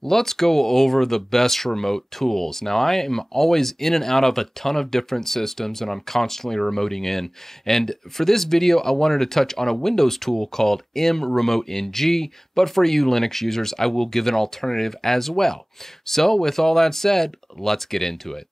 Let's go over the best remote tools. Now, I am always in and out of a ton of different systems and I'm constantly remoting in. And for this video, I wanted to touch on a Windows tool called mRemoteNG, but for you Linux users, I will give an alternative as well. So with all that said, let's get into it.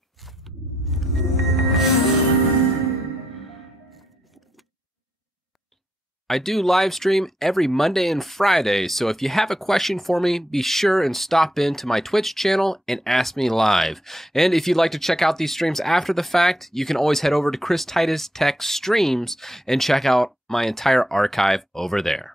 I do live stream every Monday and Friday, so if you have a question for me, be sure and stop in to my Twitch channel and ask me live. And if you'd like to check out these streams after the fact, you can always head over to Chris Titus Tech Streams and check out my entire archive over there.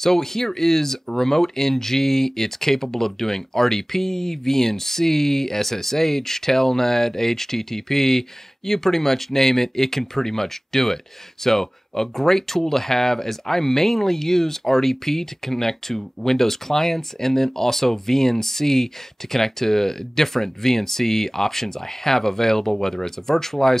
So here is Remote NG. It's capable of doing RDP, VNC, SSH, Telnet, HTTP. You pretty much name it, it can pretty much do it. So a great tool to have as I mainly use RDP to connect to Windows clients and then also VNC to connect to different VNC options I have available, whether it's a virtualized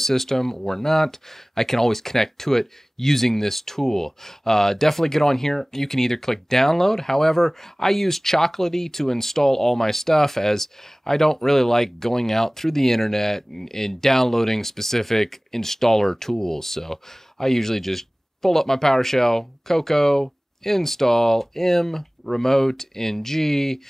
system or not. I can always connect to it using this tool. Uh, definitely get on here. You can either click download. However, I use Chocolatey to install all my stuff as I don't really like going out through the internet and, and downloading specific installer tools. So I usually just pull up my PowerShell, choco, install m remote ng,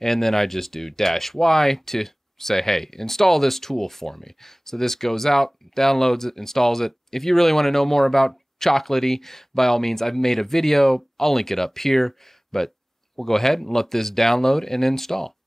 and then I just do dash y to say, hey, install this tool for me. So this goes out, downloads it, installs it. If you really want to know more about Chocolatey, by all means, I've made a video. I'll link it up here, but we'll go ahead and let this download and install.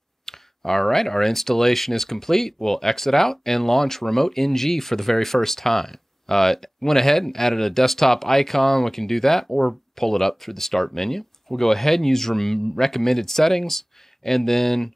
All right, our installation is complete. We'll exit out and launch Remote NG for the very first time. Uh, went ahead and added a desktop icon. We can do that or pull it up through the start menu. We'll go ahead and use recommended settings and then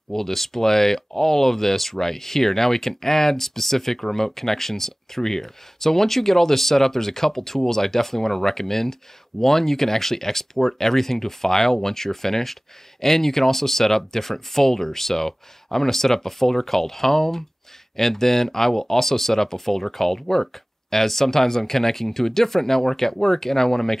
we'll display all of this right here. Now we can add specific remote connections through here. So once you get all this set up, there's a couple tools I definitely want to recommend. One, you can actually export everything to file once you're finished. And you can also set up different folders. So I'm going to set up a folder called home and then I will also set up a folder called work, as sometimes I'm connecting to a different network at work and I want to make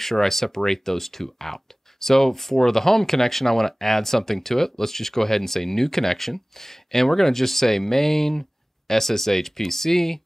sure I separate those two out. So for the home connection, I want to add something to it. Let's just go ahead and say new connection. And we're going to just say main SSH PC.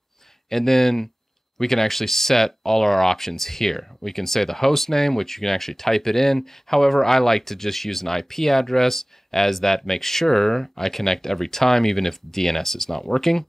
And then we can actually set all our options here. We can say the host name, which you can actually type it in. However, I like to just use an IP address as that makes sure I connect every time, even if DNS is not working.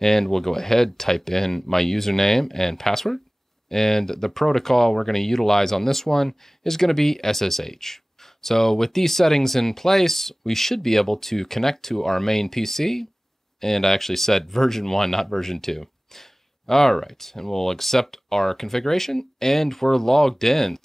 And we'll go ahead, type in my username and password. And the protocol we're going to utilize on this one is going to be SSH. So with these settings in place, we should be able to connect to our main PC. And I actually said version one, not version two. All right, and we'll accept our configuration and we're logged in.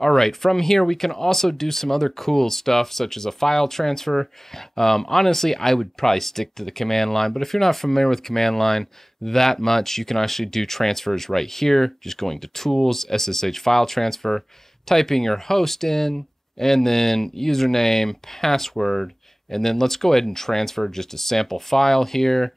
All right, from here, we can also do some other cool stuff, such as a file transfer. Um, honestly, I would probably stick to the command line, but if you're not familiar with command line that much, you can actually do transfers right here, just going to Tools, SSH File Transfer, typing your host in, and then username, password, and then let's go ahead and transfer just a sample file here.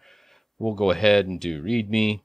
We'll go ahead and do README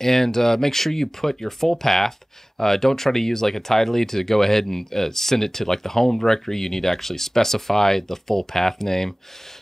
and uh, make sure you put your full path. Uh, don't try to use like a tilde to go ahead and uh, send it to like the home directory. You need to actually specify the full path name.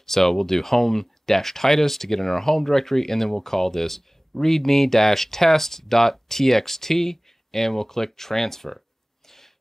So we'll do home dash Titus to get in our home directory, and then we'll call this readme dash test.txt, and we'll click transfer.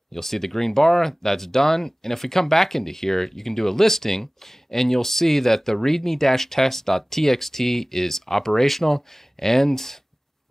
You'll see the green bar, that's done. And if we come back into here, you can do a listing and you'll see that the readme-test.txt is operational and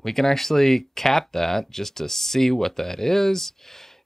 we can actually cat that just to see what that is.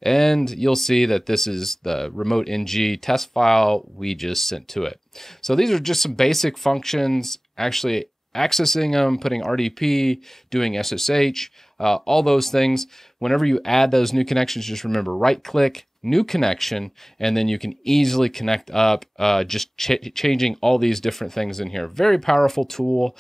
And you'll see that this is the remote ng test file we just sent to it. So these are just some basic functions, actually accessing them, putting RDP, doing SSH, uh, all those things. Whenever you add those new connections, just remember right click, new connection, and then you can easily connect up, uh, just ch changing all these different things in here. Very powerful tool.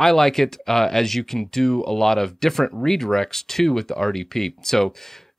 I like it uh, as you can do a lot of different redirects too with the RDP. So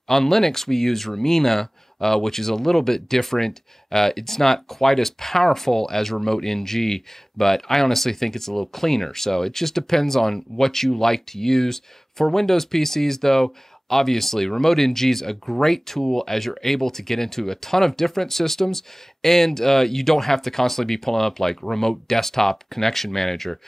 on Linux, we use Remmina, uh, which is a little bit different. Uh, it's not quite as powerful as Remote NG, but I honestly think it's a little cleaner. So it just depends on what you like to use. For Windows PCs, though, obviously remote ng is a great tool as you're able to get into a ton of different systems and uh, you don't have to constantly be pulling up like remote desktop connection manager.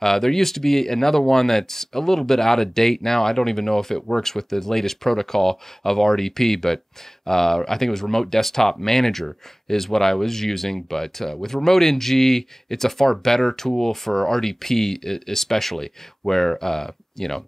Uh, there used to be another one that's a little bit out of date now. I don't even know if it works with the latest protocol of rdp but uh, i think it was remote desktop manager is what i was using but uh, with remote ng it's a far better tool for rdp especially where uh, you know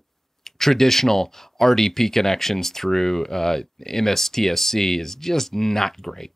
traditional RDP connections through uh, MSTSC is just not great.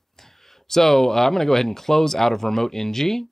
So uh, I'm going to go ahead and close out of Remote NG,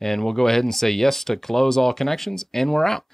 and we'll go ahead and say yes to close all connections, and we're out.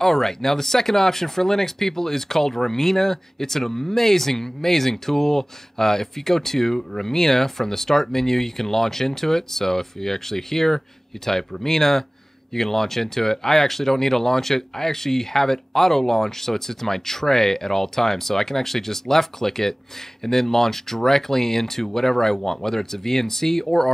All right, now the second option for Linux people is called Remmina. It's an amazing, amazing tool. Uh, if you go to Remmina from the start menu, you can launch into it. So if you actually here, you type Remmina, you can launch into it. I actually don't need to launch it. I actually have it auto launch so it sits in my tray at all times. So I can actually just left click it and then launch directly into whatever I want, whether it's a VNC or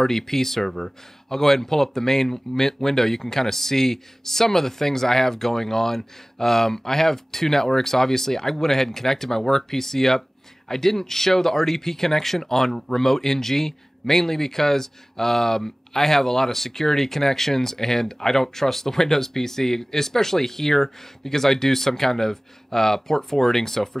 RDP server. I'll go ahead and pull up the main window. You can kind of see some of the things I have going on. Um, I have two networks, obviously. I went ahead and connected my work PC up. I didn't show the RDP connection on Remote NG mainly because um, I have a lot of security connections and I don't trust the Windows PC, especially here because I do some kind of uh, port forwarding. So, for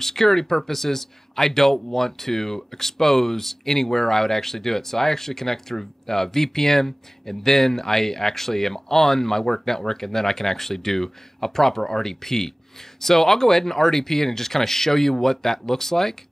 security purposes, I don't want to expose anywhere I would actually do it. So, I actually connect through uh, VPN and then I actually am on my work network and then I can actually do a proper RDP. So, I'll go ahead and RDP and just kind of show you what that looks like.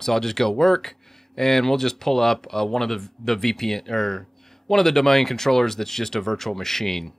So, I'll just go work and we'll just pull up uh, one of the the VPN or one of the domain controllers that's just a virtual machine.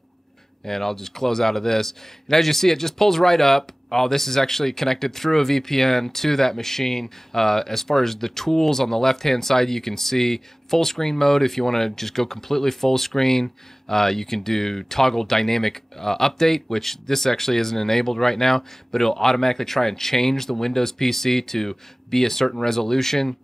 And I'll just close out of this. And as you see, it just pulls right up. Oh, this is actually connected through a VPN to that machine. Uh, as far as the tools on the left hand side, you can see full screen mode if you want to just go completely full screen. Uh, you can do toggle dynamic uh, update, which this actually isn't enabled right now, but it'll automatically try and change the Windows PC to be a certain resolution.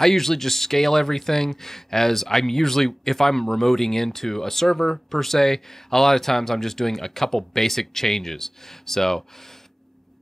I usually just scale everything as I'm usually, if I'm remoting into a server per se, a lot of times I'm just doing a couple basic changes. So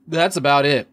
that's about it.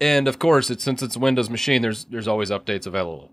And of course, it's since it's a Windows machine, there's there's always updates available.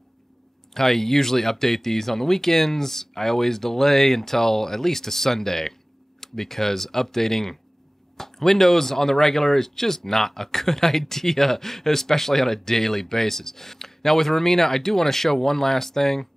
I usually update these on the weekends. I always delay until at least a Sunday because updating Windows on the regular is just not a good idea, especially on a daily basis. Now, with Remmina, I do want to show one last thing.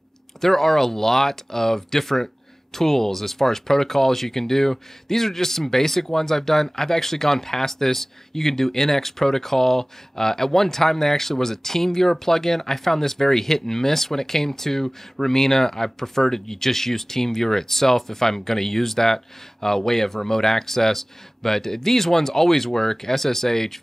There are a lot of different tools as far as protocols you can do. These are just some basic ones I've done. I've actually gone past this. You can do NX protocol. Uh, at one time, there actually was a TeamViewer plugin. I found this very hit and miss when it came to Remmina. I prefer to just use TeamViewer itself if I'm going to use that uh, way of remote access. But these ones always work. SSH,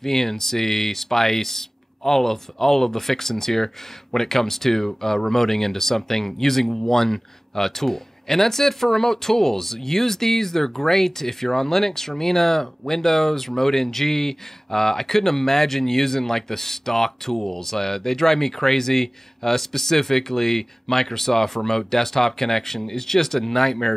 VNC, Spice, all of all of the fixins here when it comes to uh, remoting into something using one uh, tool. And that's it for remote tools. Use these, they're great if you're on Linux, Remmina, Windows, Remote NG. Uh, I couldn't imagine using like the stock tools. Uh, they drive me crazy. Uh, specifically, Microsoft Remote Desktop Connection is just a nightmare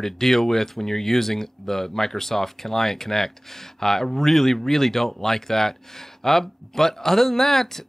to deal with when you're using the Microsoft Client Connect. Uh, I really, really don't like that. Uh, but other than that,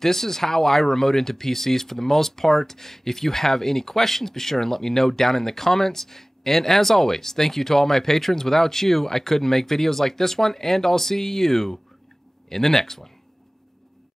this is how I remote into PCs for the most part. If you have any questions, be sure and let me know down in the comments. And as always, thank you to all my patrons. Without you, I couldn't make videos like this one, and I'll see you in the next one.